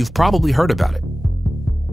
you've probably heard about it.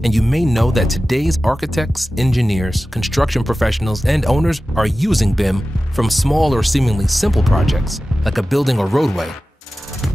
And you may know that today's architects, engineers, construction professionals, and owners are using BIM from small or seemingly simple projects, like a building or roadway,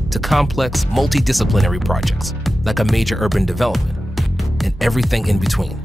to complex multidisciplinary projects, like a major urban development, and everything in between.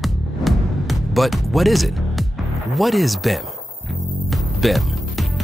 But what is it? What is BIM? BIM,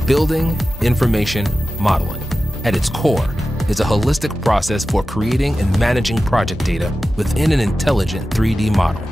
Building Information Modeling, at its core, is a holistic process for creating and managing project data within an intelligent 3D model.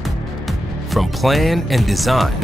From plan and design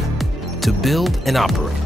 to build and operate,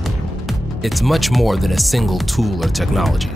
it's much more than a single tool or technology.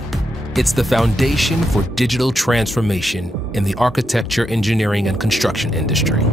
It's the foundation for digital transformation in the architecture, engineering, and construction industry.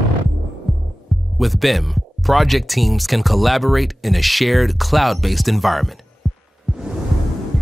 With BIM, project teams can collaborate in a shared cloud-based environment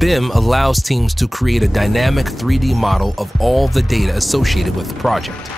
BIM allows teams to create a dynamic 3D model of all the data associated with the project,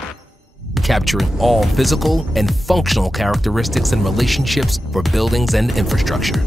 capturing all physical and functional characteristics and relationships for buildings and infrastructure.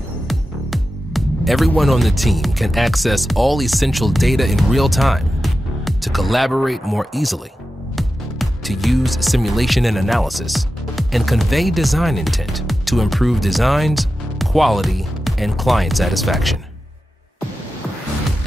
Everyone on the team can access all essential data in real time to collaborate more easily, to use simulation and analysis, and convey design intent to improve designs, quality, and client satisfaction.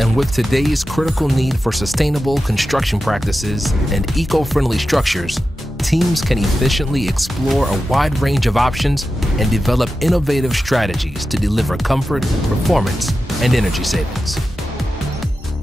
And with today's critical need for sustainable construction practices and eco-friendly structures, teams can efficiently explore a wide range of options and develop innovative strategies to deliver comfort, performance, and energy savings.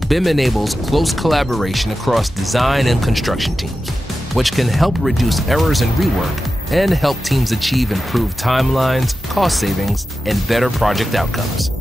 BIM enables close collaboration across design and construction teams, which can help reduce errors and rework and help teams achieve improved timelines, cost savings, and better project outcomes.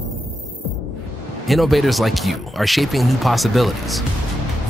Innovators like you are shaping new possibilities,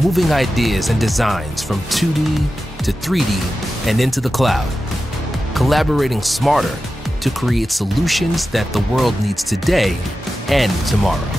moving ideas and designs from 2D to 3D and into the cloud, collaborating smarter to create solutions that the world needs today and tomorrow.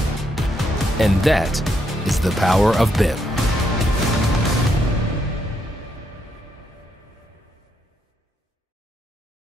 And that is the power of BIM.